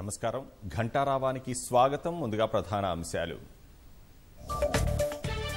నమస్కారం. ఘంటారావానికి స్వాగతం ముందుగా ప్రధాన అంశాలు.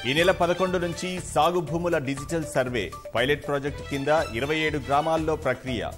ఈ నెల పదకొండు నుంచి సాగు భూముల డిజిటల్ సర్వే పైలట్ ప్రాజెక్టు కింద ఇరవై ఏడు గ్రామాల్లో ప్రక్రియ.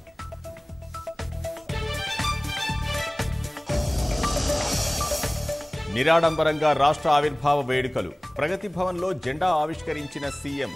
నిరాడంబరంగా రాష్ట్ర ఆవిర్భావ వేడుకలు. ప్రగతి భవన్లో జెండా ఆవిష్కరించిన సీఎం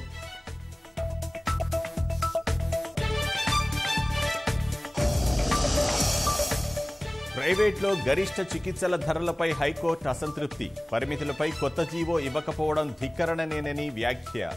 ప్రైవేట్లో గరిష్ట చికిత్సల ధరలపై హైకోర్టు అసంతృప్తి. పరిమితులపై కొత్త జీవో ఇవ్వకపోవడం ధిక్కరణనేనని వ్యాఖ్య.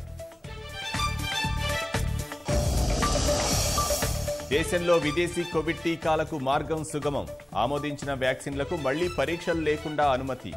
దేశంలో విదేశీ కోవిడ్ టీకాలకు మార్గం సుగమం. ఆమోదించిన వ్యాక్సిన్లకు మళ్ళీ పరీక్షలు లేకుండా అనుమతి.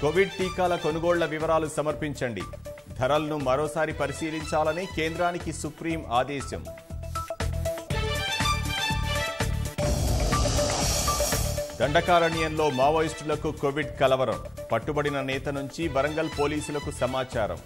కోవిడ్ టీకాల కొనుగోళ్ళ వివరాలు సమర్పించండి. ధరలను మరోసారి పరిశీలించాలని కేంద్రానికి సుప్రీం ఆదేశం. దండకారణ్యంలో మావోయిస్టులకు కోవిడ్ కలవరం. పట్టుబడిన నేత నుంచి వరంగల్ పోలీసులకు సమాచారం.